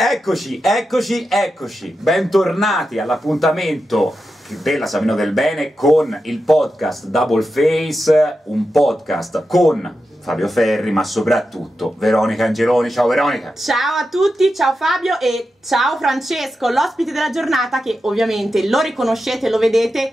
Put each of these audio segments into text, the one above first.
Eccoci, eccoci, eccoci. Bentornati all'appuntamento della Savino del Bene con il podcast Double Face, un podcast con Fabio Ferri, ma soprattutto Veronica Angeloni. Ciao Veronica. Ciao a tutti, ciao Fabio e ciao Francesco, l'ospite della giornata che ovviamente lo riconoscete, lo vedete,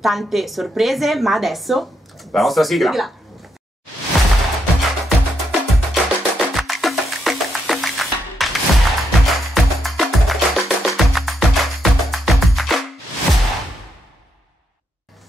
tante sorprese, ma adesso... La nostra sigla. sigla.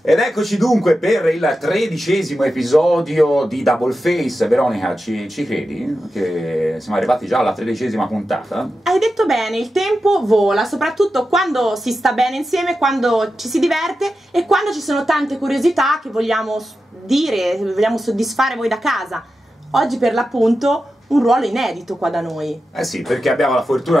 Ed eccoci dunque per il tredicesimo episodio di Double Face. Veronica, ci, ci credi? Che siamo arrivati già alla tredicesima puntata? Hai detto bene, il tempo vola, soprattutto quando si sta bene insieme, quando ci si diverte e quando ci sono tante curiosità che vogliamo dire, vogliamo soddisfare voi da casa. Oggi per l'appunto un ruolo inedito qua da noi. Eh sì, perché abbiamo la fortuna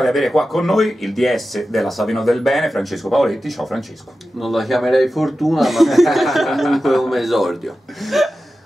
di avere qua con noi il DS della Savino del Bene, Francesco Paoletti. Ciao Francesco. Non la chiamerei fortuna, ma comunque un esordio.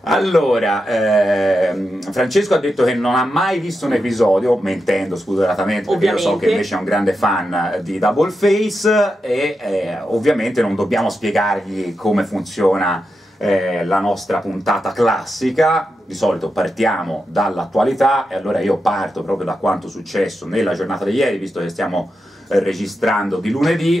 Allora, ehm, Francesco ha detto che non ha mai visto un episodio, mentendo spudoratamente, perché io so Ovviamente. che invece è un grande fan di Double Face e eh, ovviamente non dobbiamo spiegargli come funziona eh, la nostra puntata classica. Di solito partiamo dall'attualità e allora io parto proprio da quanto successo nella giornata di ieri, visto che stiamo eh, registrando di lunedì,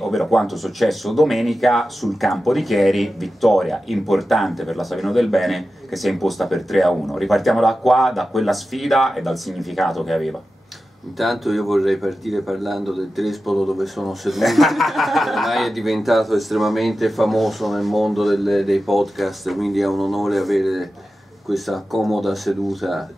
ovvero quanto successo domenica sul campo di Chieri, vittoria importante per la Savino del Bene che si è imposta per 3 a 1. Ripartiamo da qua, da quella sfida e dal significato che aveva. Intanto io vorrei partire parlando del trespolo dove sono seduto, ormai è diventato estremamente famoso nel mondo delle- dei podcast, quindi è un onore avere questa comoda seduta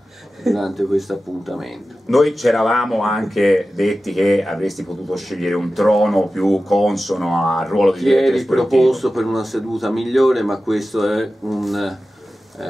durante questo appuntamento. Noi ci eravamo anche detti che avresti potuto scegliere un trono più consono al ruolo di direttore Ieri proposto per una seduta migliore, ma questo è un-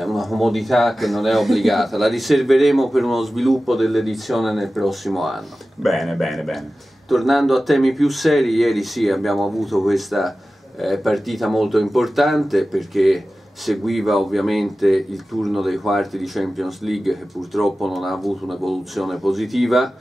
una comodità che non è obbligata, la riserveremo per uno sviluppo dell'edizione nel prossimo anno. Bene, bene, bene. Tornando a temi più seri, ieri sì abbiamo avuto questa eh, partita molto importante perché seguiva ovviamente il turno dei quarti di Champions League che purtroppo non ha avuto un'evoluzione positiva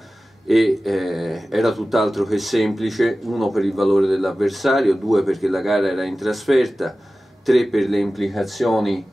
e eh, era tutt'altro che semplice, uno per il valore dell'avversario, due perché la gara era in trasferta, tre per le implicazioni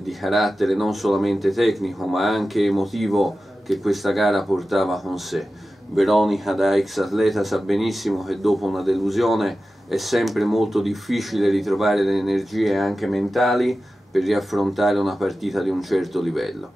di carattere non solamente tecnico ma anche emotivo che questa gara portava con sé. Veronica da ex atleta sa benissimo che dopo una delusione è sempre molto difficile ritrovare le energie anche mentali per riaffrontare una partita di un certo livello.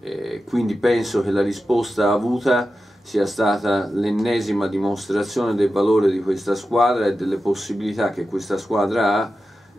Eh, quindi penso che la risposta avuta sia stata l'ennesima dimostrazione del valore di questa squadra e delle possibilità che questa squadra ha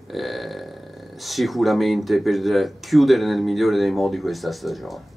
eh, sicuramente per chiudere nel migliore dei modi questa stagione.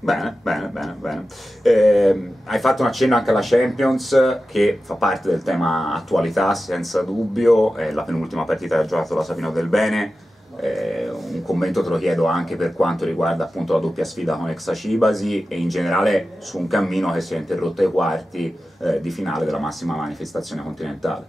Bene, bene, bene, bene. Ehm, hai fatto un accenno anche alla Champions, che fa parte del tema attualità, senza dubbio. È la penultima partita che ha giocato la Savino del Bene. Eh, un commento te lo chiedo anche per quanto riguarda appunto la doppia sfida con Exa Cibasi e in generale su un cammino che si è interrotto ai quarti eh, di finale della massima manifestazione continentale.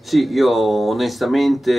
Sì, io onestamente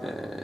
eh,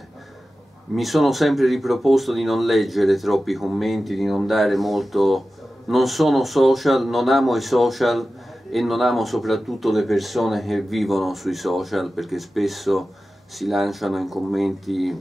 mi sono sempre riproposto di non leggere troppi commenti, di non dare molto... Non sono social, non amo i social e non amo soprattutto le persone che vivono sui social perché spesso si lanciano in commenti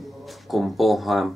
con poca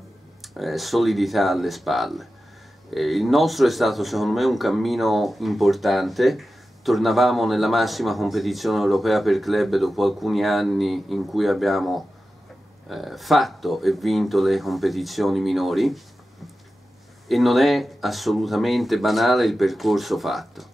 eh, solidità alle spalle. Eh, il nostro è stato secondo me un cammino importante, tornavamo nella massima competizione europea per club dopo alcuni anni in cui abbiamo eh, fatto e vinto le competizioni minori e non è assolutamente banale il percorso fatto.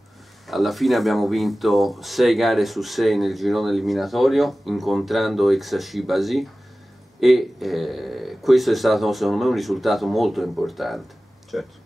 Alla fine abbiamo vinto 6 gare su 6 nel girone eliminatorio incontrando Exashibasi e eh, questo è stato secondo me un risultato molto importante. Certo.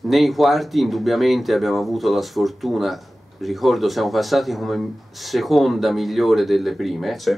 Nei quarti indubbiamente abbiamo avuto la sfortuna, ricordo siamo passati come seconda migliore delle prime Sì.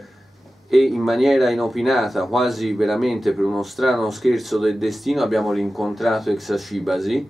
E in maniera inopinata, quasi veramente per uno strano scherzo del destino, abbiamo rincontrato Exashibasi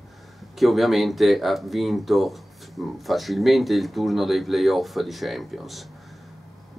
che ovviamente ha vinto mm, facilmente il turno dei playoff di Champions.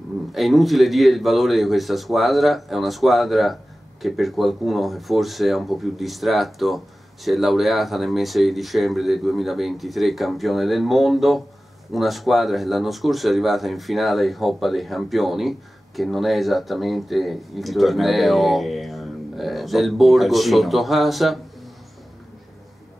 Mm, È inutile dire il valore di questa squadra, è una squadra che per qualcuno che forse è un po' più distratto si è laureata nel mese di dicembre del 2023 campione del mondo, una squadra che l'anno scorso è arrivata in finale Coppa dei Campioni, che non è esattamente il, Il torneo, torneo eh, non so, del borgo sotto casa.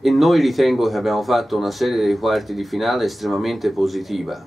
E noi ritengo che abbiamo fatto una serie dei quarti di finale estremamente positiva,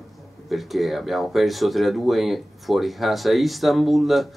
perché abbiamo perso 3-2 fuori casa a Istanbul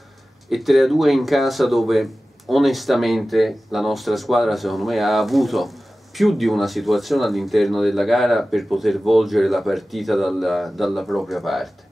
e 3-2 in casa dove onestamente la nostra squadra secondo me ha avuto più di una situazione all'interno della gara per poter volgere la partita dalla, dalla propria parte.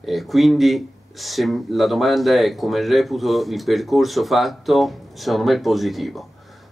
Eh, quindi se la domanda è come reputo il percorso fatto, secondo me è positivo,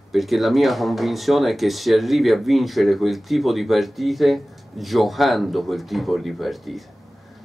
perché la mia convinzione è che si arrivi a vincere quel tipo di partite giocando quel tipo di partite,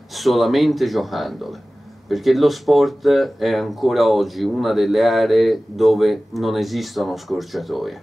solamente giocandole, perché lo sport è ancora oggi una delle aree dove non esistono scorciatoie,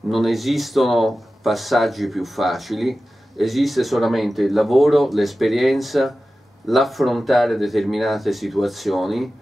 non esistono passaggi più facili, esiste solamente il lavoro, l'esperienza, l'affrontare determinate situazioni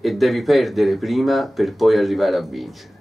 e devi perdere prima per poi arrivare a vincere.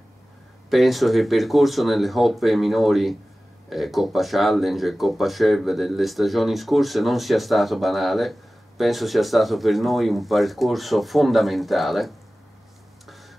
Penso che il percorso nelle coppe minori, eh, Coppa Challenge e Coppa Chev delle stagioni scorse non sia stato banale, penso sia stato per noi un percorso fondamentale.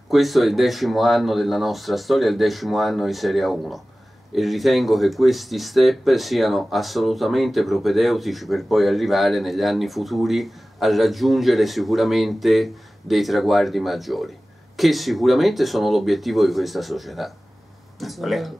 Questo è il decimo anno della nostra storia, il decimo anno di Serie 1 e ritengo che questi step siano assolutamente propedeutici per poi arrivare negli anni futuri a raggiungere sicuramente dei traguardi maggiori, che sicuramente sono l'obiettivo di questa società.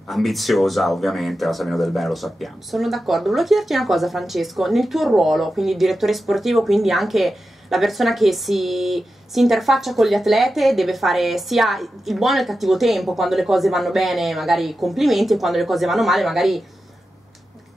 Ambiziosa ovviamente, la Savino del Bene lo sappiamo. Sono d'accordo. Volevo chiederti una cosa, Francesco. Nel tuo ruolo, quindi direttore sportivo, quindi anche la persona che si, si interfaccia con gli atlete, deve fare sia il buono e il cattivo tempo, quando le cose vanno bene, magari complimenti, e quando le cose vanno male, magari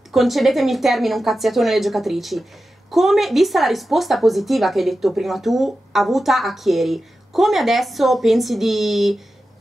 concedetemi il termine, un cazziatone alle giocatrici. Come, vista la risposta positiva che hai detto prima tu, avuta a Chieri, come adesso pensi di,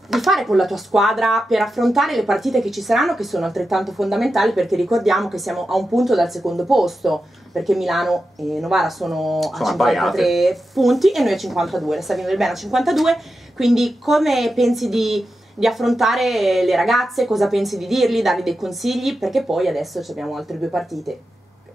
di fare con la tua squadra per affrontare le partite che ci saranno, che sono altrettanto fondamentali, perché ricordiamo che siamo a un punto dal secondo posto, perché Milano e Novara sono a Sono 53 punti e noi a 52, la Savino del Bene a 52, quindi come pensi di, di affrontare le ragazze, cosa pensi di dirgli, dargli dei consigli, perché poi adesso ci abbiamo altre due partite,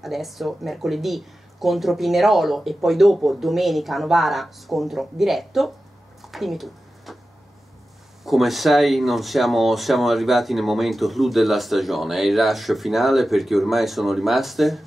adesso mercoledì contro Pinerolo e poi dopo domenica Novara scontro diretto, dimmi tu. Come sai non siamo, siamo arrivati nel momento clou della stagione, è il rush finale perché ormai sono rimaste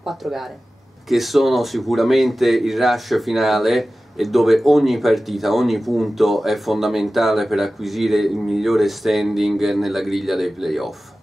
Quattro gare. che sono sicuramente il rush finale e dove ogni partita, ogni punto è fondamentale per acquisire il migliore standing nella griglia dei playoff.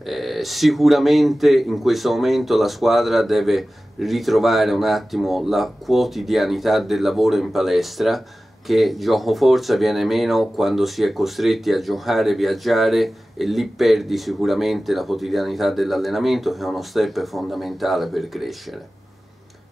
Eh, sicuramente in questo momento la squadra deve ritrovare un attimo la quotidianità del lavoro in palestra che gioco forza viene meno quando si è costretti a giocare, viaggiare e lì perdi sicuramente la quotidianità dell'allenamento che è uno step fondamentale per crescere.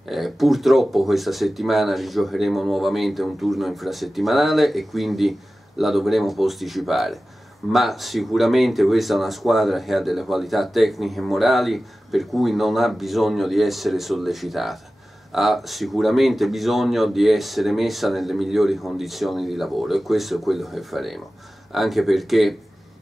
Eh, purtroppo questa settimana rigiocheremo nuovamente un turno infrasettimanale e quindi la dovremo posticipare, ma sicuramente questa è una squadra che ha delle qualità tecniche e morali per cui non ha bisogno di essere sollecitata, ha sicuramente bisogno di essere messa nelle migliori condizioni di lavoro e questo è quello che faremo, anche perché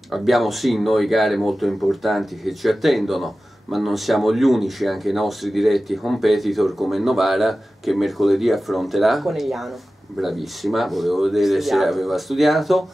abbiamo sì noi gare molto importanti che ci attendono, ma non siamo gli unici, anche i nostri diretti competitor come Novara che mercoledì affronterà Conegliano. bravissima, volevo vedere Studiato. se aveva studiato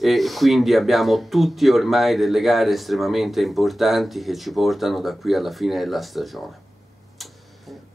e quindi abbiamo tutti ormai delle gare estremamente importanti che ci portano da qui alla fine della stagione.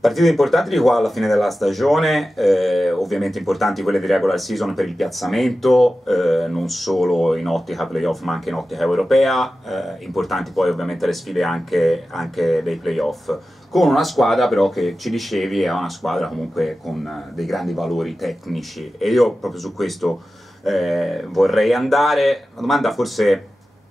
Partite importanti di qua alla fine della stagione, eh, ovviamente importanti quelle di regular season per il piazzamento, eh, non solo in ottica playoff ma anche in ottica europea, eh, importanti poi ovviamente le sfide anche, anche dei playoff, con una squadra però che ci dicevi è una squadra comunque con dei grandi valori tecnici e io proprio su questo eh, vorrei andare, una domanda forse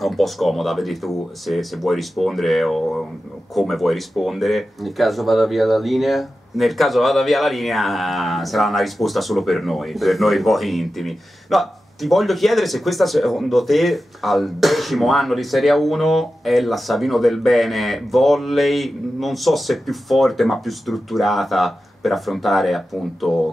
è un po' scomoda, vedi tu se, se vuoi rispondere o come vuoi rispondere. Nel caso vada via la linea, Nel caso vada via la linea sarà una risposta solo per noi, per noi poi intimi. No, ti voglio chiedere se questa secondo te al decimo anno di Serie 1 è la Savino del Bene volley, non so se più forte ma più strutturata per affrontare appunto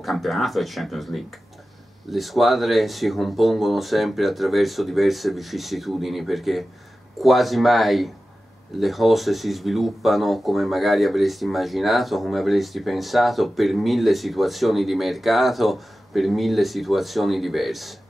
campionato e Champions League. Le squadre si compongono sempre attraverso diverse vicissitudini perché quasi mai le cose si sviluppano come magari avresti immaginato, come avresti pensato, per mille situazioni di mercato, per mille situazioni diverse.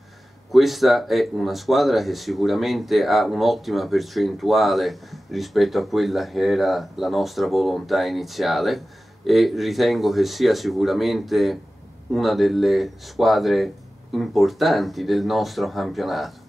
Questa è una squadra che sicuramente ha un'ottima percentuale rispetto a quella che era la nostra volontà iniziale e ritengo che sia sicuramente una delle squadre importanti del nostro campionato.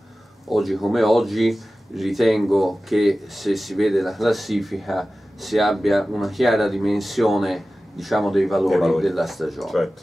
Oggi come oggi ritengo che se si vede la classifica si abbia una chiara dimensione diciamo, dei, valori valori della stagione. Certo.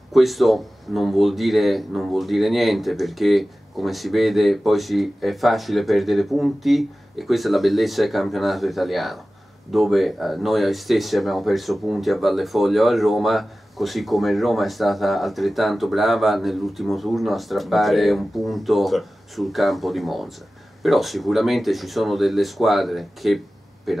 Questo non vuol, dire, non vuol dire niente perché come si vede poi si, è facile perdere punti e questa è la bellezza del campionato italiano dove eh, noi stessi abbiamo perso punti a Valle Foglia o a Roma così come Roma è stata altrettanto brava nell'ultimo turno a strappare un punto sul campo di Monza però sicuramente ci sono delle squadre che per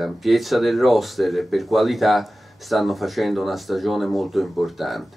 ampiezza del roster e per qualità stanno facendo una stagione molto importante,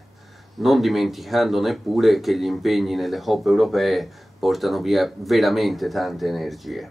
non dimenticando neppure che gli impegni nelle coppe europee portano via veramente tante energie.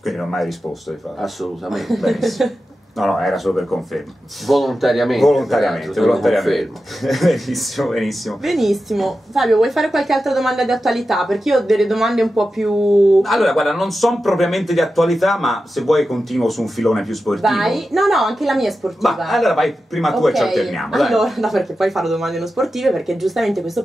Quindi non ho mai risposto, infatti. Assolutamente. Benissimo. No, no, era solo per conferma. Volontariamente. Volontariamente, volontariamente. benissimo, benissimo. Benissimo. Fabio, vuoi fare qualche altra domanda di attualità? Perché io ho delle domande un po' più... Allora, guarda, non sono propriamente di attualità, ma se vuoi continuo su un filone più sportivo. Vai. No, no, anche la mia è sportiva. Ma allora vai prima tu okay. e ci alterniamo. Allora, no, perché poi farò domande non sportive, perché giustamente questo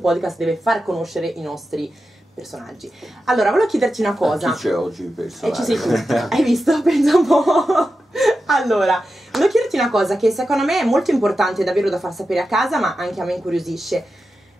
podcast deve far conoscere i nostri personaggi. Allora, volevo chiederti una cosa. Chi c'è oggi il personaggio? E ci sei tu. Hai visto? Pensa un po'. allora, volevo chiederti una cosa che secondo me è molto importante davvero da far sapere a casa, ma anche a me incuriosisce.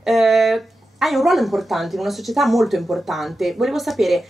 Eh, hai un ruolo importante in una società molto importante. Volevo sapere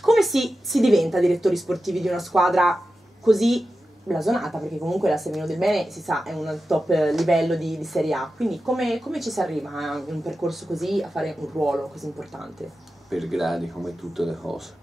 come si, si diventa direttori sportivi di una squadra così blasonata, perché comunque la Semino del Bene si sa è un top livello di, di Serie A. Quindi come, come ci si arriva in un percorso così a fare un ruolo così importante? Per gradi, come tutte le cose.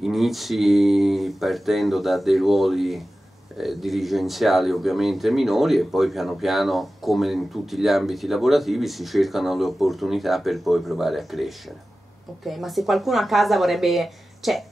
Inizi partendo da dei ruoli eh, dirigenziali ovviamente minori e poi piano piano, come in tutti gli ambiti lavorativi, si cercano le opportunità per poi provare a crescere. Ok, ma se qualcuno a casa vorrebbe, cioè,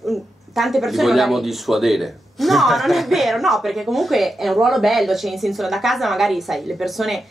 tante persone... Li vogliamo magari... dissuadere? No, non è vero, no, perché comunque è un ruolo bello, cioè in senso da casa magari, sai, le persone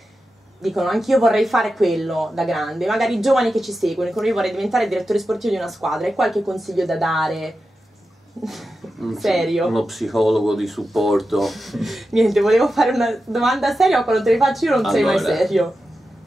dicono anch'io vorrei fare quello da grande, magari i giovani che ci seguono dicono io vorrei diventare direttore sportivo di una squadra, hai qualche consiglio da dare? Serio? Uno psicologo di supporto. Niente, volevo fare una domanda seria, ma quando te la faccio io non allora, sei mai serio.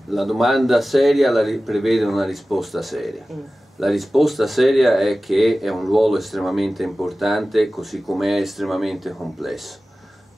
La domanda seria la prevede una risposta seria. Mm. La risposta seria è che è un ruolo estremamente importante, così come è estremamente complesso,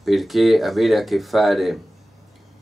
perché avere a che fare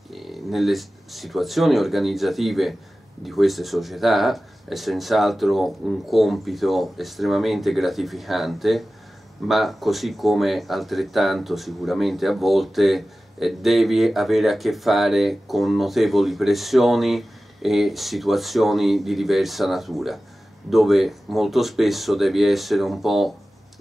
eh, nelle situazioni organizzative di queste società è senz'altro un compito estremamente gratificante ma così come altrettanto sicuramente a volte eh, devi avere a che fare con notevoli pressioni e situazioni di diversa natura, dove molto spesso devi essere un po'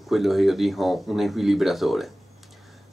quello che io dico un equilibratore,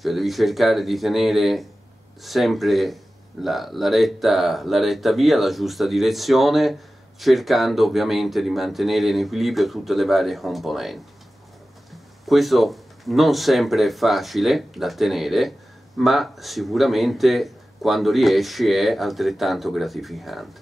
cioè devi cercare di tenere sempre la, la, retta, la retta via, la giusta direzione, cercando ovviamente di mantenere in equilibrio tutte le varie componenti. Questo non sempre è facile da tenere, ma sicuramente quando riesci è altrettanto gratificante.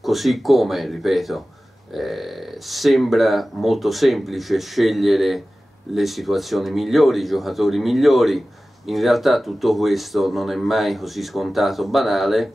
Così come, ripeto, eh, sembra molto semplice scegliere le situazioni migliori, i giocatori migliori, in realtà tutto questo non è mai così scontato banale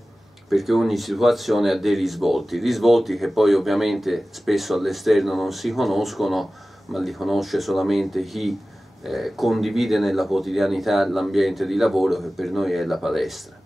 perché ogni situazione ha dei risvolti, risvolti che poi ovviamente spesso all'esterno non si conoscono, ma li conosce solamente chi eh, condivide nella quotidianità l'ambiente di lavoro che per noi è la palestra.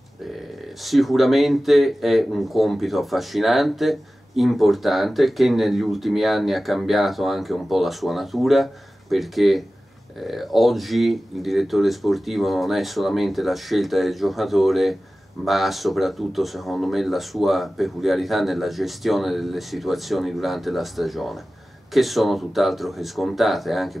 Eh, sicuramente è un compito affascinante, importante, che negli ultimi anni ha cambiato anche un po' la sua natura, perché eh, oggi il direttore sportivo non è solamente la scelta del giocatore, ma soprattutto secondo me la sua peculiarità nella gestione delle situazioni durante la stagione che sono tutt'altro che scontate, anche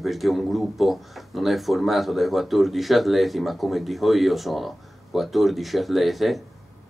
perché un gruppo non è formato dai 14 atleti, ma come dico io sono 14 atlete,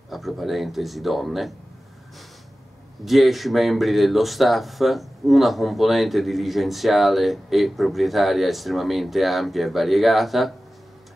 apro parentesi donne, 10 membri dello staff, una componente dirigenziale e proprietaria estremamente ampia e variegata,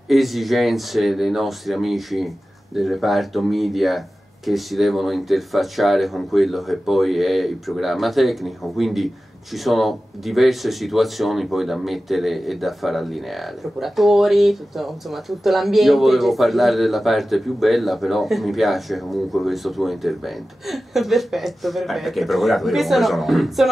esigenze dei nostri amici del reparto media che si devono interfacciare con quello che poi è il programma tecnico, quindi ci sono diverse situazioni poi da mettere e da far allineare. Procuratori, tutto, insomma, tutto l'ambiente. Io volevo gestito. parlare della parte più bella, però mi piace comunque questo tuo intervento. perfetto, perfetto. Eh, perché i procuratori sono, sono... sono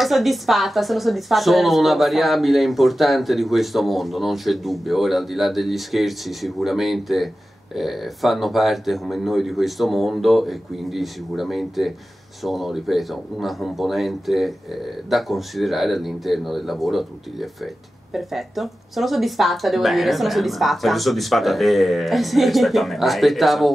soddisfatta, sono soddisfatta. Sono una variabile importante di questo mondo, non c'è dubbio. Ora, al di là degli scherzi, sicuramente eh, fanno parte come noi di questo mondo e quindi sicuramente sono, ripeto, una componente eh, da considerare all'interno del lavoro a tutti gli effetti. Perfetto, sono soddisfatta, devo bene, dire, sono bene, soddisfatta. Sei più soddisfatta te eh, sì. rispetto a me. Aspettavo Dai,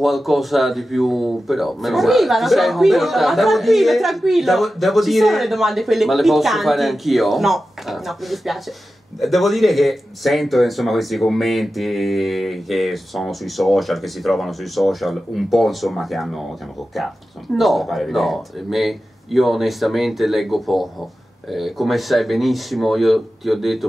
qualcosa di più, però meno Arrivano, tranquillo, tranquillo, tranquillo. Devo, devo Ci dire... sono le domande, quelle Ma le piccanti. posso fare anch'io? No, ah. no, mi dispiace. Devo dire che sento insomma, questi commenti che sono sui social, che si trovano sui social, un po' insomma ti hanno, ti hanno toccato. Insomma, no, no, me, io onestamente leggo poco. Eh, come sai benissimo, io ti ho detto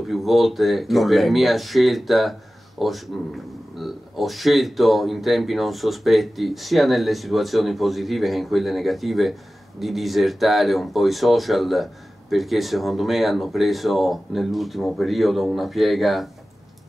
più volte che non per leggo. mia scelta ho, mm, ho scelto in tempi non sospetti, sia nelle situazioni positive che in quelle negative, di disertare un po' i social perché secondo me hanno preso nell'ultimo periodo una piega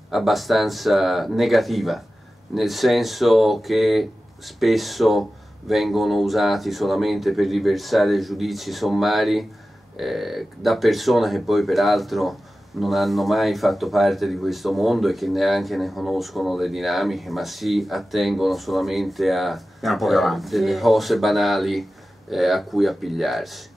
abbastanza negativa, nel senso che spesso vengono usati solamente per riversare giudizi sommari eh, da persone che poi peraltro non hanno mai fatto parte di questo mondo e che neanche ne conoscono le dinamiche, ma si attengono solamente a eh, delle cose banali eh, a cui appigliarsi.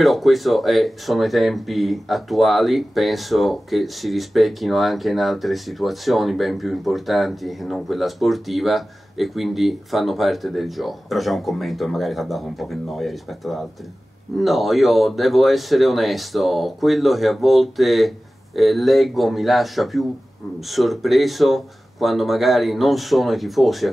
Però questi sono i tempi attuali, penso che si rispecchino anche in altre situazioni ben più importanti che non quella sportiva e quindi fanno parte del gioco. Però c'è un commento che magari ti ha dato un po' più noia rispetto ad altri. No, io devo essere onesto, quello che a volte eh, leggo mi lascia più mh, sorpreso quando magari non sono i tifosi a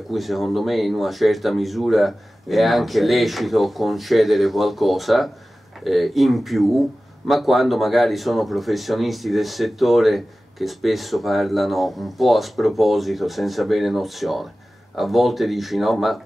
cui secondo me in una certa misura è anche lecito concedere qualcosa, eh, in più, ma quando magari sono professionisti del settore che spesso parlano un po' a sproposito senza avere nozione. A volte dici no, ma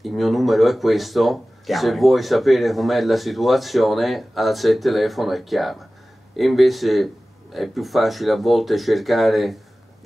il mio numero è questo, Chiamami. se vuoi sapere com'è la situazione alza il telefono e chiama. E invece è più facile a volte cercare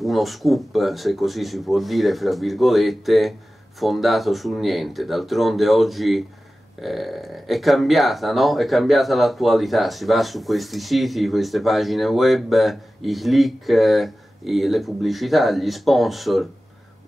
uno scoop, se così si può dire, fra virgolette, fondato sul niente. D'altronde oggi eh, è cambiata, no? È cambiata l'attualità, si va su questi siti, queste pagine web, i click, eh, i, le pubblicità, gli sponsor,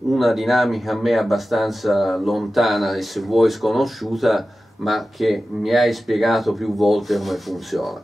una dinamica a me abbastanza lontana e se vuoi sconosciuta, ma che mi hai spiegato più volte come funziona.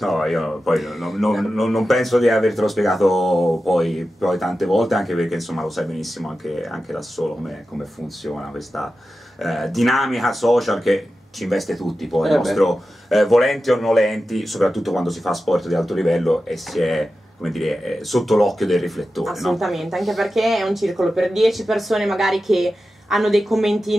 No, io poi non, non, non, penso di avertelo spiegato poi, poi, tante volte, anche perché insomma lo sai benissimo anche, anche da solo come, come funziona questa eh, dinamica social che ci investe tutti poi, eh nostro, eh, volenti o nolenti, soprattutto quando si fa sport di alto livello e si è come dire, eh, sotto l'occhio del riflettore. Assolutamente, no? anche perché è un circolo per 10 persone magari che hanno dei commenti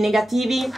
negativi,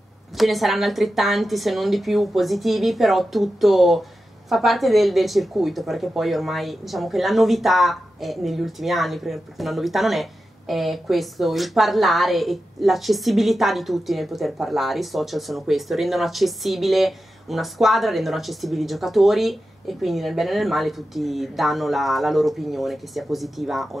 ce ne saranno altrettanti se non di più positivi, però tutto fa parte del, del circuito perché poi ormai diciamo che la novità è negli ultimi anni, perché una novità non è, è questo, il parlare e l'accessibilità di tutti nel poter parlare. I social sono questo, rendono accessibile una squadra, rendono accessibili i giocatori e quindi nel bene e nel male tutti danno la, la loro opinione, che sia positiva o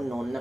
non.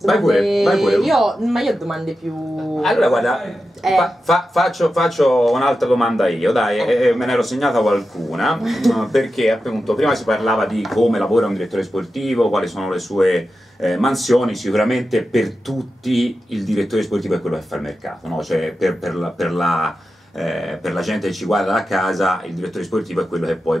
Vai pure, vai pure. Io, ma io ho domande più. Allora, guarda, eh. fa, fa, faccio, faccio, un'altra domanda io, dai, eh. me ne ero segnata qualcuna, perché appunto prima si parlava di come lavora un direttore sportivo, quali sono le sue eh, mansioni, sicuramente per tutti il direttore sportivo è quello che fa il mercato, no? cioè per, per la, per la eh, per la gente che ci guarda da casa, il direttore sportivo è quello che poi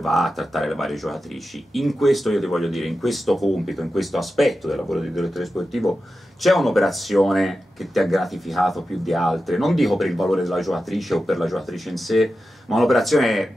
va a trattare le varie giocatrici. In questo, io ti voglio dire, in questo compito, in questo aspetto del lavoro di direttore sportivo, c'è un'operazione che ti ha gratificato più di altre, non dico per il valore della giocatrice o per la giocatrice in sé, ma un'operazione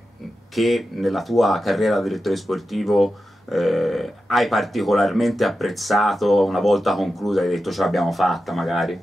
che nella tua carriera da direttore sportivo eh, hai particolarmente apprezzato una volta conclusa e hai detto ce l'abbiamo fatta magari?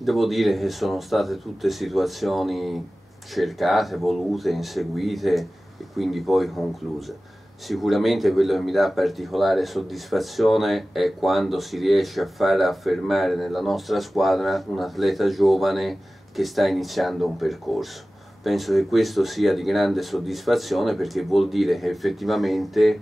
Devo dire che sono state tutte situazioni cercate, volute, inseguite e quindi poi concluse. Sicuramente quello che mi dà particolare soddisfazione è quando si riesce a far affermare nella nostra squadra un atleta giovane che sta iniziando un percorso. Penso che questo sia di grande soddisfazione perché vuol dire che effettivamente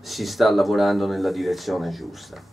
si sta lavorando nella direzione giusta.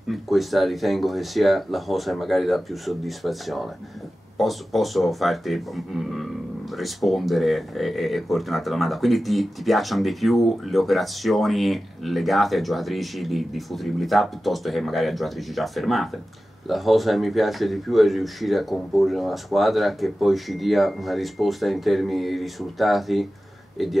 Mm. Questa ritengo che sia la cosa che magari dà più soddisfazione. Posso, posso farti mm, rispondere e, e, porti un'altra domanda? Quindi ti, ti, piacciono di più le operazioni legate a giocatrici di, di futuribilità piuttosto che magari a giocatrici già affermate? La cosa che mi piace di più è riuscire a comporre una squadra che poi ci dia una risposta in termini di risultati e di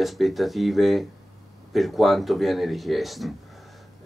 aspettative per quanto viene richiesto. Mm.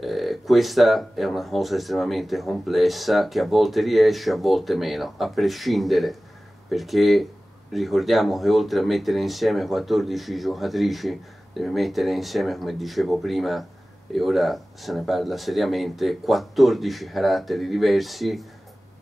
Eh, questa è una cosa estremamente complessa che a volte riesce, a volte meno, a prescindere perché ricordiamo che oltre a mettere insieme 14 giocatrici deve mettere insieme, come dicevo prima, e ora se ne parla seriamente, 14 caratteri diversi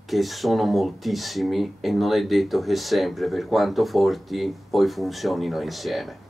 che sono moltissimi e non è detto che sempre, per quanto forti, poi funzionino insieme.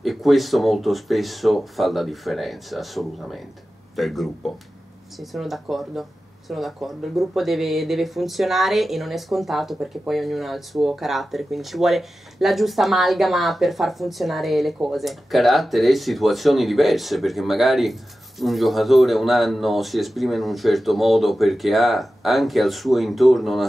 E questo molto spesso fa la differenza, assolutamente. Del gruppo. Sì, sono d'accordo. Sono d'accordo, il gruppo deve, deve, funzionare e non è scontato perché poi ognuno ha il suo carattere, quindi ci vuole la giusta amalgama per far funzionare le cose. Carattere e situazioni diverse, perché magari un giocatore un anno si esprime in un certo modo perché ha anche al suo intorno una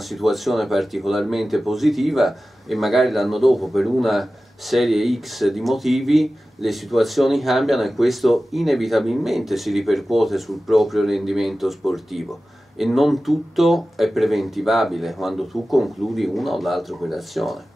situazione particolarmente positiva e magari l'anno dopo per una serie X di motivi le situazioni cambiano e questo inevitabilmente si ripercuote sul proprio rendimento sportivo e non tutto è preventivabile quando tu concludi una o l'altra operazione.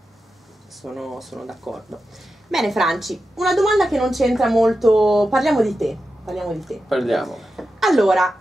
Sono, sono d'accordo. Bene Franci, una domanda che non c'entra molto, parliamo di te, parliamo di te. Parliamo. Allora,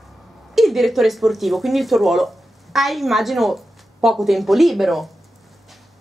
il direttore sportivo, quindi il tuo ruolo, hai immagino poco tempo libero.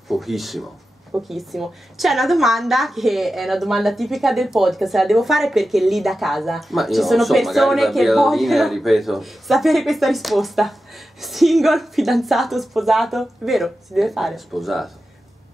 Pochissimo pochissimo. C'è una domanda che è una domanda tipica del podcast, la devo fare perché lì da casa Ma ci sono so, persone che vogliono sapere questa risposta. Single, fidanzato, sposato? Vero, si deve fare. Sposato.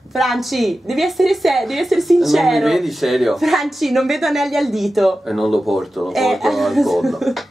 Franci, devi essere, se- devi essere sincero. Non mi vedi serio? Franci, non vedo anelli al dito. E non lo porto, lo eh. porto eh. al collo.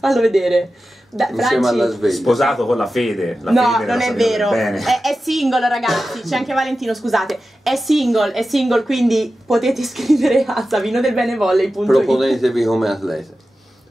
Fallo vedere. Da, Insieme alla sveglia. Sposato con la fede. La no, fede non è vero. È, è, single, ragazzi. C'è anche Valentino, scusate. È single, è single, quindi potete scrivere a Savino del Benevolley. Proponetevi come atlete.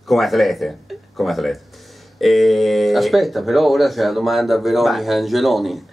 Come atlete. Come atlete. E... Aspetta, però ora c'è la domanda a Veronica Vai. Angeloni.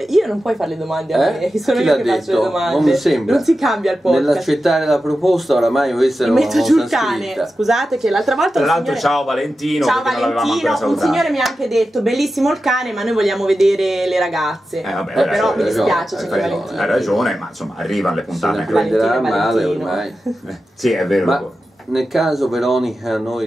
Eh, io non puoi fare le domande a eh? me, sono Chi io che detto? faccio le domande. Non mi sembra. Non si cambia il podcast. Nell'accettare la proposta oramai questa è una metto giù il cane. Scritta. Scusate che l'altra volta Tra l'altro signore... ciao Valentino, ciao Valentino, un signore mi ha anche detto bellissimo il cane, ma noi vogliamo vedere le ragazze. Eh, vabbè, eh, però mi dispiace, c'è hai ragione, hai ragione, ma insomma arrivano le puntate. Ne prenderà male ormai. sì, è vero. Ma nel caso Veronica noi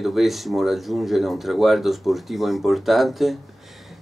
dovessimo raggiungere un traguardo sportivo importante,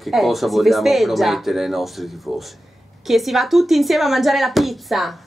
che eh, cosa vogliamo festeggia. promettere ai nostri tifosi? che si va tutti insieme a mangiare la pizza.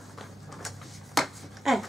Eh.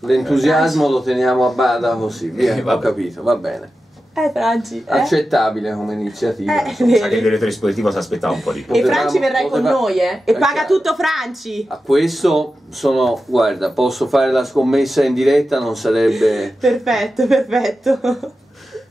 L'entusiasmo lo teniamo a bada così, via, eh, ho capito, va bene. Eh, Franci. Eh? Accettabile come iniziativa. Eh, Sa che il direttore espositivo si aspettava un po' di più. E Franci verrai con noi, eh? E paga tutto Franci. A questo sono, guarda, posso fare la scommessa in diretta, non sarebbe... perfetto, perfetto.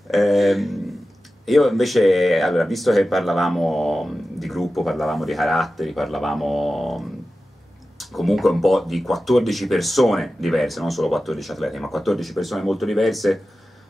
eh, io invece, allora, visto che parlavamo di gruppo, parlavamo di caratteri, parlavamo comunque un po' di 14 persone diverse, non solo 14 atleti, ma 14 persone molto diverse,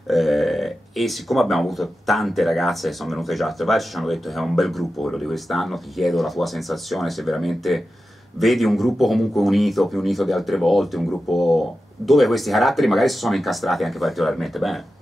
eh, e siccome abbiamo avuto tante ragazze che sono venute già a trovarci, ci hanno detto che è un bel gruppo quello di quest'anno, ti chiedo la tua sensazione, se veramente vedi un gruppo comunque unito, più unito di altre volte, un gruppo dove questi caratteri magari si sono incastrati anche particolarmente bene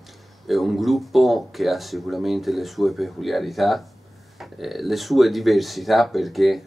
è un gruppo che ha sicuramente le sue peculiarità, eh, le sue diversità perché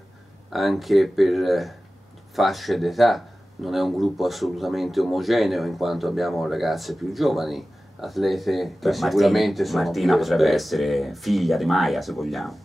anche per eh, fasce d'età non è un gruppo assolutamente omogeneo in quanto abbiamo ragazze più giovani, atlete che Beh, sicuramente Martina, sono Martina potrebbe essere figlia di Maya se vogliamo.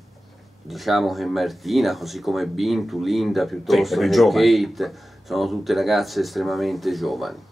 Diciamo che Martina, così come Bintu, Linda piuttosto sì, che Kate, sono tutte ragazze estremamente giovani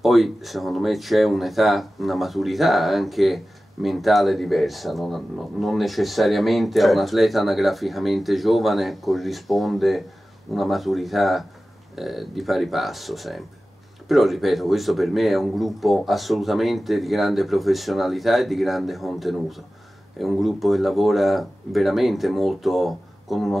poi secondo me c'è un'età, una maturità anche mentale diversa, non, non necessariamente certo. a un certo. atleta anagraficamente giovane corrisponde una maturità eh, di pari passo sempre. Però ripeto, questo per me è un gruppo assolutamente di grande professionalità e di grande contenuto. È un gruppo che lavora veramente molto con uno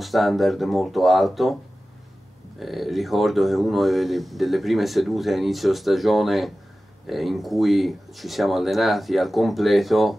standard molto alto. Eh, ricordo che una delle prime sedute a inizio stagione eh, in cui ci siamo allenati al completo,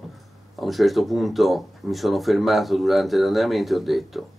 a un certo punto mi sono fermato durante l'allenamento e ho detto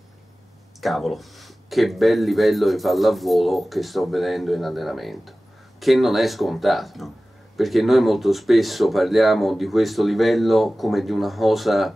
cavolo che bel livello di pallavolo che sto vedendo in allenamento che non è scontato, no. perché noi molto spesso parliamo di questo livello come di una cosa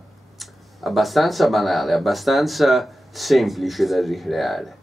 abbastanza banale, abbastanza semplice da ricreare,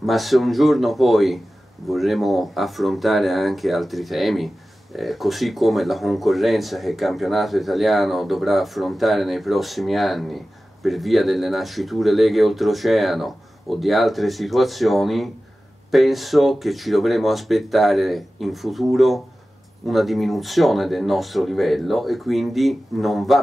ma se un giorno poi vorremmo affrontare anche altri temi, eh, così come la concorrenza che il campionato italiano dovrà affrontare nei prossimi anni per via delle nasciture leghe oltreoceano o di altre situazioni, penso che ci dovremo aspettare in futuro una diminuzione del nostro livello e quindi non va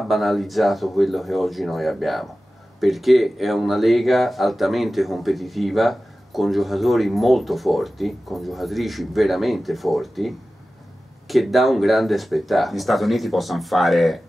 banalizzato quello che oggi noi abbiamo, perché è una lega altamente competitiva con giocatori molto forti, con giocatrici veramente forti, che dà un grande spettacolo. Gli Stati Uniti possono fare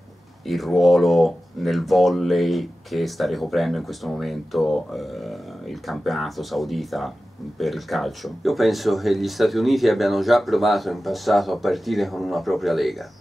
il ruolo nel volley che sta ricoprendo in questo momento eh, il campionato saudita per il calcio? Io penso che gli Stati Uniti abbiano già provato in passato a partire con una propria lega.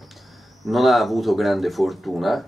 Non ha avuto grande fortuna,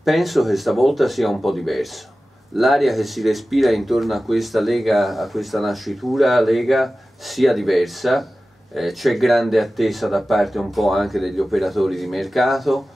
penso che stavolta sia un po' diverso. L'aria che si respira intorno a questa lega, a questa nascitura lega, sia diversa, eh, c'è grande attesa da parte un po' anche degli operatori di mercato,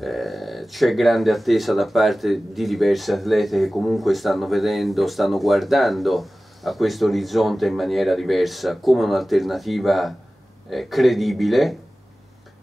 eh, c'è grande attesa da parte di diversi atleti che comunque stanno vedendo, stanno guardando a questo orizzonte in maniera diversa come un'alternativa eh, credibile.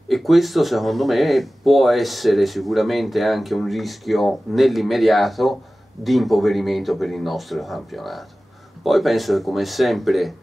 E questo secondo me può essere sicuramente anche un rischio nell'immediato di impoverimento per il nostro campionato. Poi penso che come sempre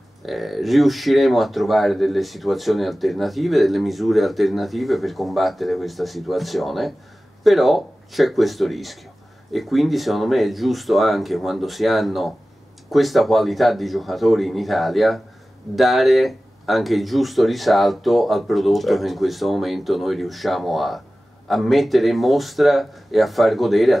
eh, riusciremo a trovare delle situazioni alternative, delle misure alternative per combattere questa situazione, però c'è questo rischio e quindi secondo me è giusto anche quando si hanno questa qualità di giocatori in Italia dare anche il giusto risalto al prodotto certo. che in questo momento noi riusciamo a, a, mettere in mostra e a far godere a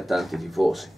tanti tifosi.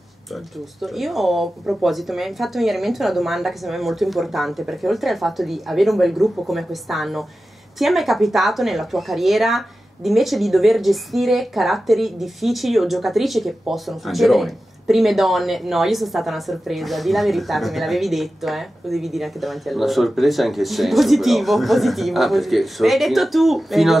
Certo. Giusto. Io a proposito mi hai fatto venire in mente una domanda che secondo me è molto importante perché oltre al fatto di avere un bel gruppo come quest'anno, ti è mai capitato nella tua carriera invece di dover gestire caratteri difficili o giocatrici che possono succedere? Angeloni prime donne, no, io sono stata una sorpresa, di la verità che me l'avevi detto, eh? lo devi dire anche davanti a loro. Una sorpresa in che senso? Positivo, però? positivo. ah, perché sor- l'hai detto tu. Fino a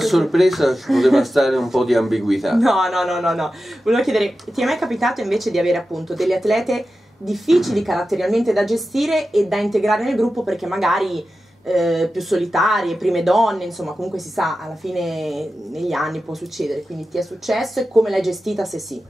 sorpresa ci poteva stare un po' di ambiguità. No, no, no, no, no. Volevo chiedere, ti è mai capitato invece di avere appunto delle atlete difficili caratterialmente da gestire e da integrare nel gruppo perché magari eh, più solitarie, prime donne, insomma comunque si sa, alla fine negli anni può succedere, quindi ti è successo e come l'hai gestita se sì?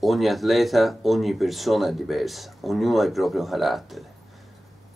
Ogni atleta, ogni persona è diversa, ognuno ha il proprio carattere.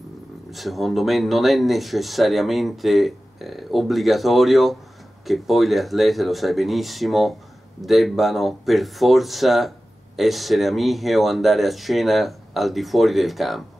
Mm, secondo me non è necessariamente eh, obbligatorio che poi le atlete, lo sai benissimo, debbano per forza essere amiche o andare a cena al di fuori del campo.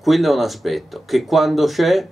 Quello è un aspetto che quando c'è,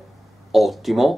ottimo,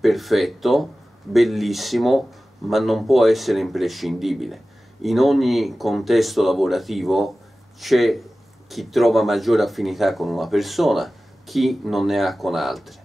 perfetto, bellissimo, ma non può essere imprescindibile in ogni contesto lavorativo c'è chi trova maggiore affinità con una persona, chi non ne ha con altre.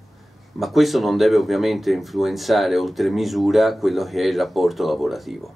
Ma questo non deve ovviamente influenzare oltre misura quello che è il rapporto lavorativo.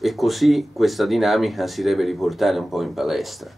E così questa dinamica si deve riportare un po' in palestra.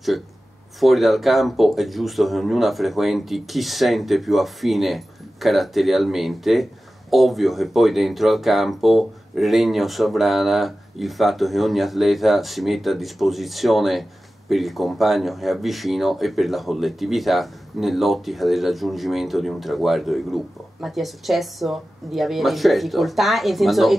Cioè, fuori dal campo è giusto che ognuna frequenti chi sente più affine caratterialmente, ovvio che poi dentro al campo regna sovrana il fatto che ogni atleta si metta a disposizione per il compagno che ha vicino e per la collettività nell'ottica del raggiungimento di un traguardo di gruppo. Ma ti è successo di avere certo, difficoltà e, senso, no, e,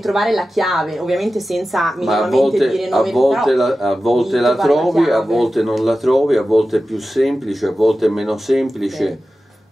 trovare la chiave, ovviamente senza minimamente volte, dire nome, a volte, la, a volte la trovi, la a volte non la trovi, a volte è più semplice, a volte è meno semplice. Okay.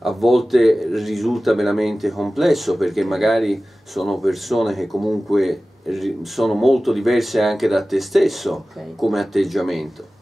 A volte risulta veramente complesso perché magari sono persone che comunque sono molto diverse anche da te stesso okay. come atteggiamento.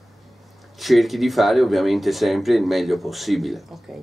Cerchi di fare ovviamente sempre il meglio possibile. Okay.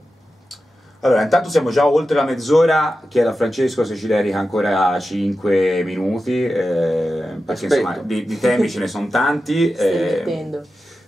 Allora, intanto siamo già oltre la mezz'ora, chiedo a Francesco se ci dedica ancora 5 minuti, eh, perché Aspetto. insomma di, di temi ce ne sono tanti. Stai eh.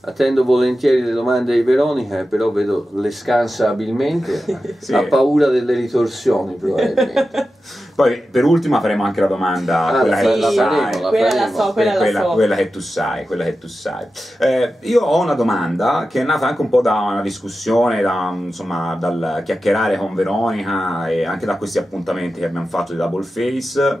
Attendo volentieri le domande di Veronica, però vedo le scansa abilmente, Sì. ha paura delle ritorsioni probabilmente. poi per ultima faremo anche la domanda, Ah, quella la che faremo, la so, so. quella che tu sai, quella che tu sai. Eh, io ho una domanda che è nata anche un po' da una discussione, da, insomma, dal chiacchierare con Veronica e anche da questi appuntamenti che abbiamo fatto di Double Face.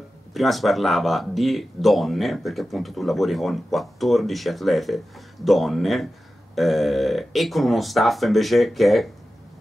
Prima si parlava di donne, perché appunto tu lavori con 14 atlete donne eh, e con uno staff invece che è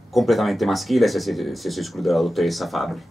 completamente maschile se si, se si esclude la dottoressa Fabri.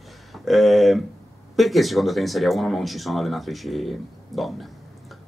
Eh, perché secondo te in Serie 1 non ci sono allenatrici donne?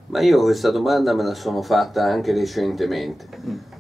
Ma io questa domanda me la sono fatta anche recentemente,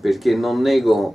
perché non nego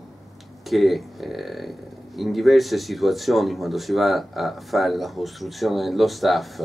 che eh, in diverse situazioni quando si va a fare la costruzione dello staff,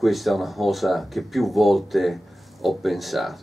questa è una cosa che più volte ho pensato.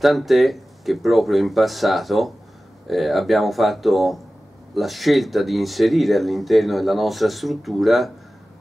Tant'è che proprio in passato eh, abbiamo fatto la scelta di inserire all'interno della nostra struttura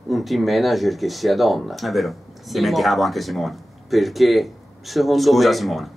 un team manager che sia donna, È vero, Simo. dimenticavo anche Simone. perché secondo Scusa me... Simone.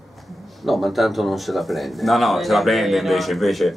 No, ma tanto non se la prende. No, no, Non se la prende vero. invece, invece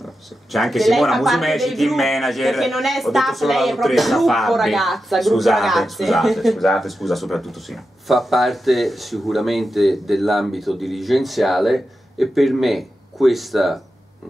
c'è anche Che Simona Musumeci, team manager. perché non è staff, lei è proprio gruppo Fabri. ragazza, gruppo scusate, ragazze. scusate, scusate, scusa soprattutto Simone. Fa parte sicuramente dell'ambito dirigenziale e per me questa mh,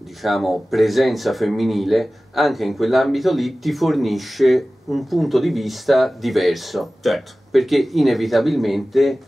diciamo, presenza femminile anche in quell'ambito lì ti fornisce un punto di vista diverso Certo. perché inevitabilmente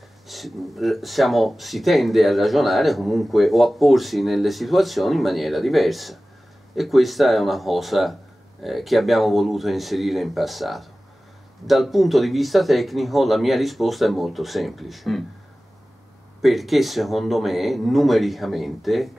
siamo- si tende a ragionare comunque o a porsi nelle situazioni in maniera diversa e questa è una cosa eh, che abbiamo voluto inserire in passato. Dal punto di vista tecnico la mia risposta è molto semplice, Mm. perché secondo me numericamente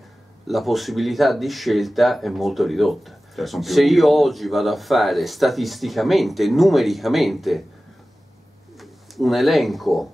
la possibilità di scelta è molto ridotta. Cioè, più Se io oggi vado a fare statisticamente, numericamente, un elenco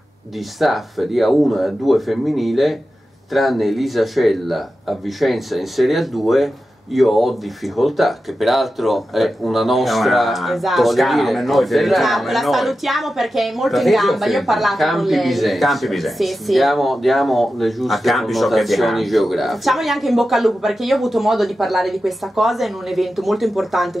di staff di A1 e A2 femminile, tranne Elisa Cella a Vicenza in Serie A2, io ho difficoltà, che peraltro è una nostra Esatto. toscana dire, noi. Esatto, la salutiamo perché è molto in gamba. Io ho parlato con Campi lei. Bisenza. Campi Bisenza. Sì, sì. Diamo, diamo le giuste connotazioni geografiche. Facciamogli anche in bocca al lupo perché io ho avuto modo di parlare di questa cosa in un evento molto importante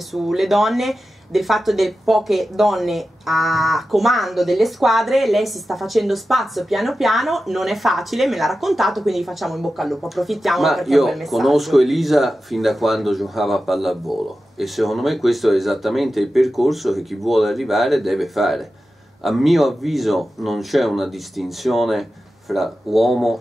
sulle donne, del fatto delle poche donne a comando delle squadre, lei si sta facendo spazio piano piano, non è facile, me l'ha raccontato, quindi facciamo in bocca al lupo, approfittiamo Ma un io conosco Elisa fin da quando giocava a pallavolo e secondo me questo è esattamente il percorso che chi vuole arrivare deve fare. A mio avviso non c'è una distinzione fra uomo,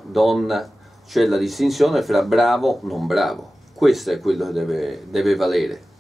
donna, c'è la distinzione fra bravo, non bravo. Questo è quello che deve, deve valere.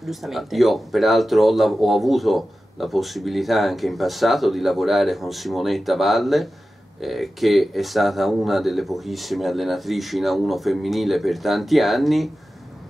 Giustamente. Io peraltro ho, ho avuto la possibilità anche in passato di lavorare con Simonetta Valle, eh, che è stata una delle pochissime allenatrici in A1 femminile per tanti anni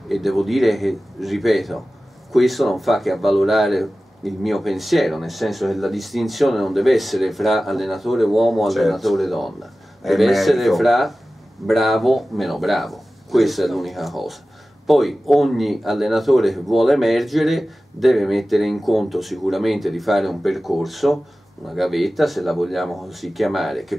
e devo dire che, ripeto, questo non fa che avvalorare il mio pensiero, nel senso che la distinzione non deve essere fra allenatore uomo e Certo. allenatore donna, deve essere fra bravo meno bravo, questa è l'unica cosa. Poi ogni allenatore che vuole emergere deve mettere in conto sicuramente di fare un percorso, una gavetta se la vogliamo così chiamare, che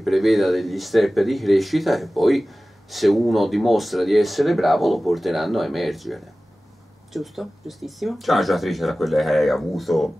preveda degli step di crescita e poi se uno dimostra di essere bravo lo porteranno a emergere. Giusto, giustissimo. C'è una giocatrice tra quelle che hai avuto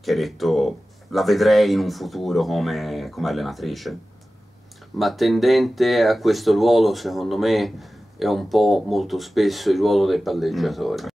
che ha detto la vedrei in un futuro come, come allenatrice. ma tendente a questo ruolo secondo me è un po' molto spesso il ruolo del palleggiatore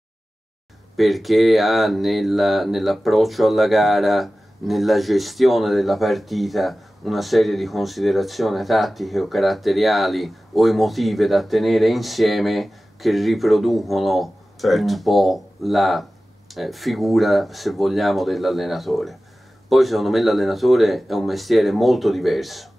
perché ha nella- nell'approccio alla gara nella gestione della partita una serie di considerazioni tattiche o caratteriali o emotive da tenere insieme che riproducono Certo. un po' la eh, figura se vogliamo dell'allenatore. Poi secondo me l'allenatore è un mestiere molto diverso.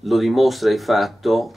Lo dimostra il fatto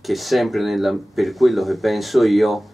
che sempre nella- per quello che penso io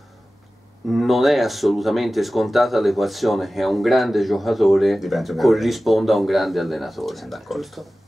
non è assolutamente scontata l'equazione che a un grande giocatore un corrisponda a un grande allenatore.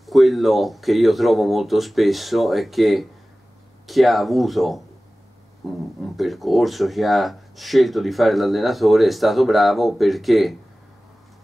Quello che io trovo molto spesso è che chi ha avuto un, un percorso, chi ha scelto di fare l'allenatore è stato bravo perché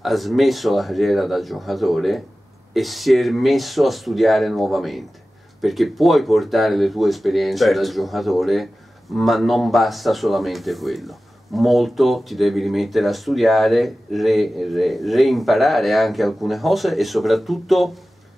ha smesso la carriera da giocatore e si è messo a studiare nuovamente, perché puoi portare le tue esperienze Certo. da giocatore, ma non basta solamente quello. Molto ti devi rimettere a studiare, re- re- reimparare anche alcune cose e soprattutto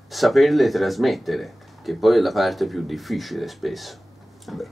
saperle trasmettere, che poi è la parte più difficile spesso.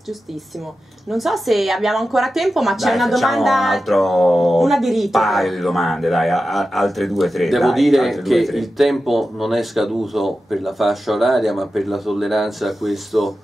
Giustissimo. Non so se abbiamo ancora tempo, ma c'è Dai, una domanda. un altro una di rito. paio di domande, dai, a- a- altre due o tre. Devo dai, dire altre che due, tre. il tempo non è scaduto per la fascia oraria, ma per la tolleranza a questo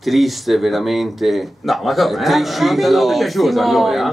triste veramente No, ma come? eh, eh? triciclo è piaciuto allora?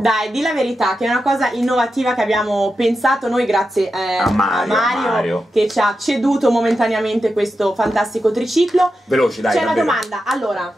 Dai, di la verità, che è una cosa innovativa che abbiamo pensato noi grazie eh, A Mario, a Mario. che ci ha ceduto momentaneamente questo fantastico triciclo. Veloci, dai, C'è una davvero. domanda, allora,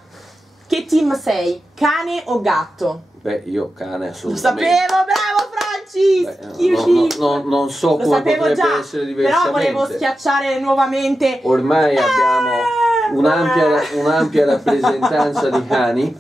che team sei? Cane o gatto? Beh, io cane Lo assolutamente. sapevo, bravo Francis! Beh, no, no, no, non so Lo come potrebbe già, essere però diversamente. volevo schiacciare nuovamente. Ormai Eh, abbiamo un'ampia, un'ampia rappresentanza di cani,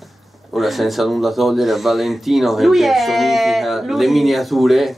ora senza nulla togliere a Valentino che Lui è- personifica lui- le miniature,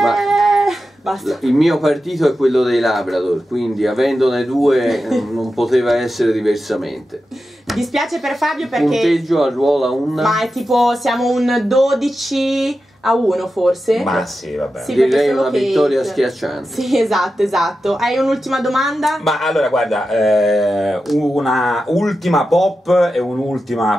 ma Eh, basta. il mio partito è quello dei Labrador, quindi avendone due non poteva essere diversamente. Dispiace per Fabio Il perché punteggio arruola un... ma è tipo siamo un 12 a 1 forse. Ma sì, vabbè. Sì, perché direi una Kate. vittoria schiacciante. Sì, esatto, esatto. Hai un'ultima domanda? Ma allora guarda, eh, una ultima pop e un'ultima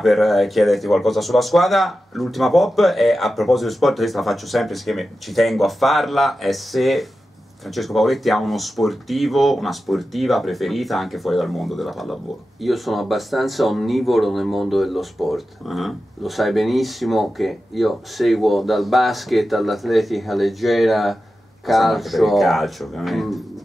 per eh, chiederti qualcosa sulla squadra. L'ultima pop è a proposito di sport, questa la faccio sempre, siccome ci tengo a farla, è se Francesco Paoletti ha uno sportivo, una sportiva preferita anche fuori dal mondo della pallavolo. Io sono abbastanza onnivoro nel mondo dello sport. Uh-huh. Lo sai benissimo che io seguo dal basket all'atletica leggera, calcio, calcio, ovviamente. mm,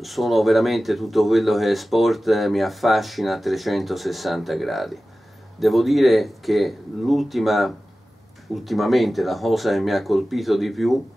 sono veramente tutto quello che è sport eh, mi affascina a 360 gradi. Devo dire che l'ultima, ultimamente la cosa che mi ha colpito di più,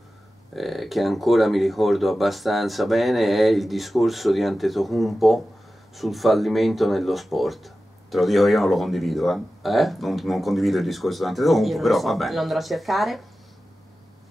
eh, che ancora mi ricordo abbastanza bene, è il discorso di Antetokounmpo sul fallimento nello sport. Te lo dico io, non lo condivido, eh. Eh? non, non condivido il discorso di Antetokounmpo, però so, va bene. lo andrò a cercare.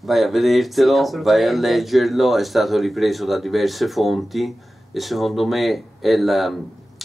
Vai a vedertelo, Sì, vai a leggerlo, è stato ripreso da diverse fonti e secondo me è la,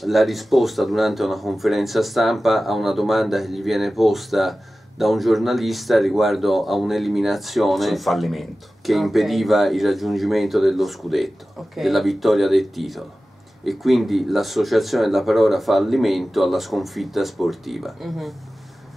la risposta durante una conferenza stampa a una domanda che gli viene posta da un giornalista riguardo a un'eliminazione fallimento. che Ok. impediva il raggiungimento dello scudetto, Ok. della vittoria del titolo e quindi l'associazione della parola fallimento alla sconfitta sportiva. Mhm.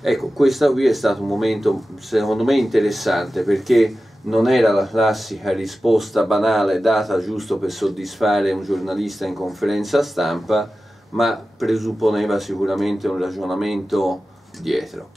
Ecco, questo qui è stato un momento secondo me interessante perché non era la classica risposta banale data giusto per soddisfare un giornalista in conferenza stampa, ma presupponeva sicuramente un ragionamento dietro.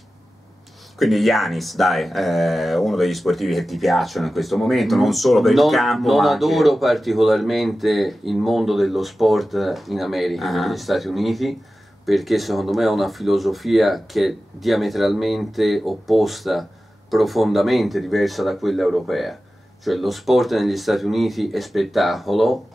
Quindi Yanis, dai, è uno degli sportivi che ti piacciono in questo momento, non solo per non, il campo, non ma anche- adoro particolarmente il mondo dello sport in America, Ah. negli Stati Uniti, perché secondo me ha una filosofia che è diametralmente opposta, profondamente diversa da quella europea. Cioè lo sport negli Stati Uniti è spettacolo,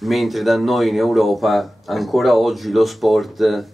mentre da noi in Europa ancora oggi lo sport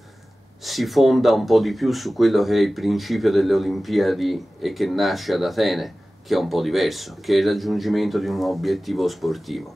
si fonda un po' di più su quello che è il principio delle Olimpiadi e che nasce ad Atene, che è un po' diverso, che è il raggiungimento di un obiettivo sportivo.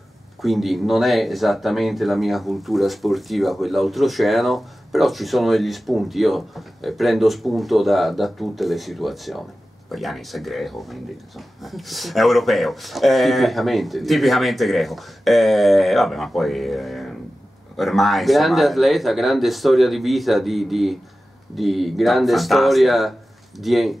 Quindi non è esattamente la mia cultura sportiva quella oltreoceano, però ci sono degli spunti, io eh, prendo spunto da, da tutte le situazioni. Poi Yanis è greco, quindi insomma, eh, è europeo. Eh, Tipicamente, tipicamente greco. Eh, vabbè, ma poi eh, ormai grande insomma, atleta, grande storia di vita, di, di- di grande fantastico. storia di,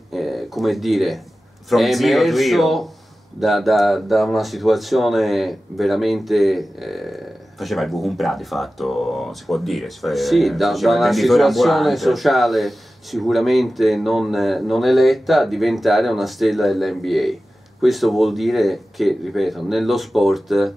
eh, come dire, From è emerso da, da- da una situazione veramente... eh, faceva il bucumpra di fatto, si può dire. Si fa, sì, da, da il una situazione ambulante. sociale sicuramente non, eh, non eletta a diventare una stella dell'NBA. Questo vuol dire che, ripeto, nello sport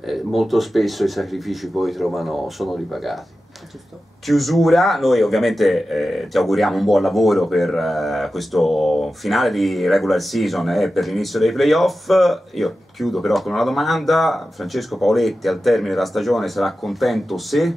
eh, molto spesso i sacrifici poi trovano, sono ripagati. Giusto. Chiusura, noi ovviamente eh, ti auguriamo un buon lavoro per eh, questo finale di regular season e per l'inizio dei playoff. Io chiudo però con una domanda. Francesco Paoletti al termine della stagione sarà contento se...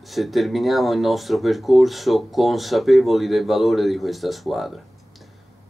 se terminiamo il nostro percorso consapevoli del valore di questa squadra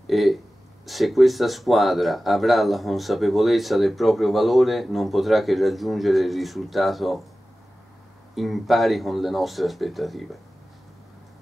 e se questa squadra avrà la consapevolezza del proprio valore non potrà che raggiungere il risultato in pari con le nostre aspettative.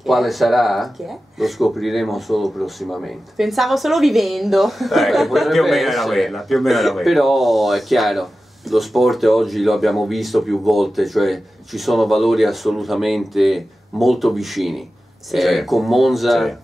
Che Quale è? sarà? Lo scopriremo solo prossimamente. Pensavo solo vivendo. Potrebbe più o meno era quella, più o meno era quella. Però è chiaro, lo sport oggi lo abbiamo visto più volte, cioè ci sono valori assolutamente molto vicini. Sì. Eh, con Monza Sì.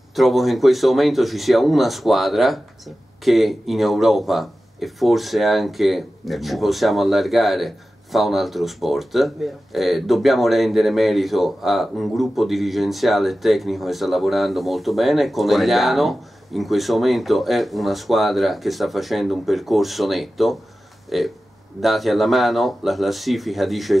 Trovo che in questo momento ci sia una squadra Sì. che in Europa e forse anche Nel ci mondo. possiamo allargare fa un altro sport. Vero. Eh, dobbiamo rendere merito a un gruppo dirigenziale e tecnico che sta lavorando molto bene. Conegliano Conegliano. in questo momento è una squadra che sta facendo un percorso netto. Eh, dati alla mano, la classifica dice che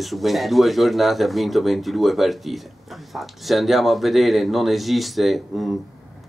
su 22 Certo. giornate ha vinto 22 partite. Ah, infatti. Se andiamo a vedere non esiste un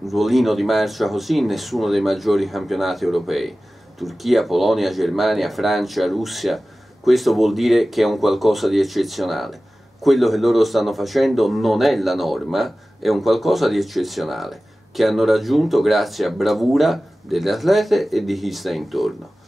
ruolino di marcia così in nessuno dei maggiori campionati europei. Turchia, Polonia, Germania, Francia, Russia, questo vuol dire che è un qualcosa di eccezionale. Quello che loro stanno facendo non è la norma, è un qualcosa di eccezionale che hanno raggiunto grazie a bravura delle atlete e di chi sta intorno.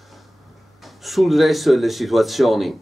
Sul resto delle situazioni,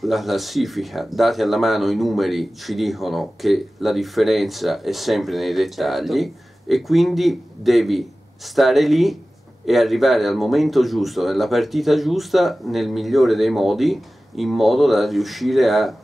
la classifica, dati alla mano i numeri, ci dicono che la differenza è sempre nei dettagli e quindi devi stare lì e arrivare al momento giusto, nella partita giusta, nel migliore dei modi, in modo da riuscire a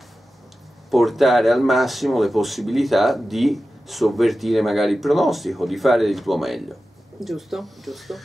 portare al massimo le possibilità di sovvertire magari il pronostico, di fare il tuo meglio. Giusto, giusto.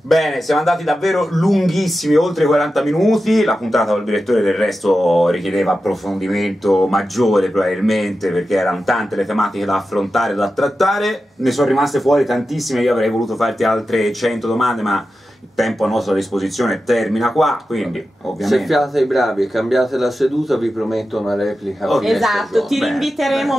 Bene, siamo andati davvero lunghissimi, oltre 40 minuti. La puntata col direttore del resto richiedeva approfondimento maggiore probabilmente perché erano tante le tematiche da affrontare, da trattare. Ne sono rimaste fuori tantissime, io avrei voluto farti altre 100 domande, ma il tempo a nostra disposizione termina qua, quindi Se ovviamente... fiate i bravi e cambiate la seduta, vi prometto una replica. a Ok. fine Esatto, ti rinviteremo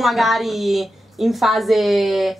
magari in fase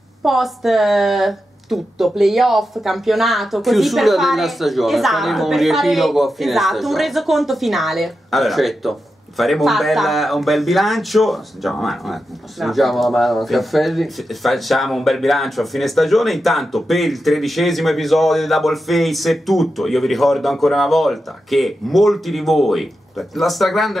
post eh, tutto, playoff, campionato, così Chiusura per fare della stagione, esatto, faremo un riepilogo fare, a fine esatto, stagione. un resoconto finale. Allora, Accetto. faremo un bel, un bel bilancio. Stringiamo la mano, eh. Stringiamo la mano a Caffelli. Facciamo un bel bilancio a fine stagione. Intanto, per il tredicesimo episodio di Double Face è tutto. Io vi ricordo ancora una volta che molti di voi, la stragrande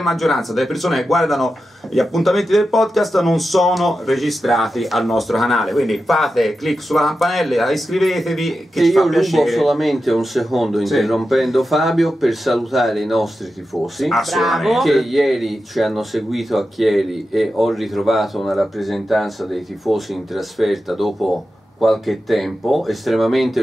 maggioranza delle persone che guardano gli appuntamenti del podcast, non sono registrati al nostro canale. Quindi fate clic sulla campanella, iscrivetevi. Che E io rubo solamente un secondo Sì. interrompendo Fabio per salutare i nostri tifosi Assolutamente. che ieri ci hanno seguito a Chieri e ho ritrovato una rappresentanza dei tifosi in trasferta dopo qualche tempo, estremamente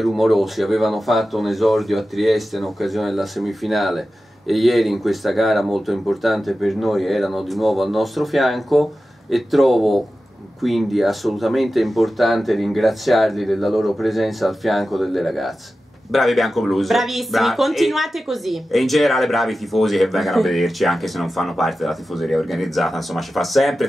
rumorosi, avevano fatto un esordio a Trieste in occasione della semifinale e ieri in questa gara molto importante per noi erano di nuovo al nostro fianco e trovo quindi assolutamente importante ringraziarli della loro presenza al fianco delle ragazze. Bravi Bianco Blues. Bravissimi, Bravi. continuate così. E, e in generale bravi tifosi che vengano a vederci anche se non fanno parte della tifoseria organizzata. Insomma, ci fa sempre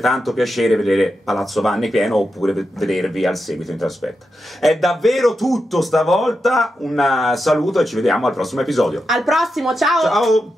tanto piacere vedere Palazzo Vanni pieno oppure ve- vedervi al seguito in trasferta. È davvero tutto stavolta. Un saluto e ci vediamo al prossimo episodio. Al prossimo, ciao! Ciao!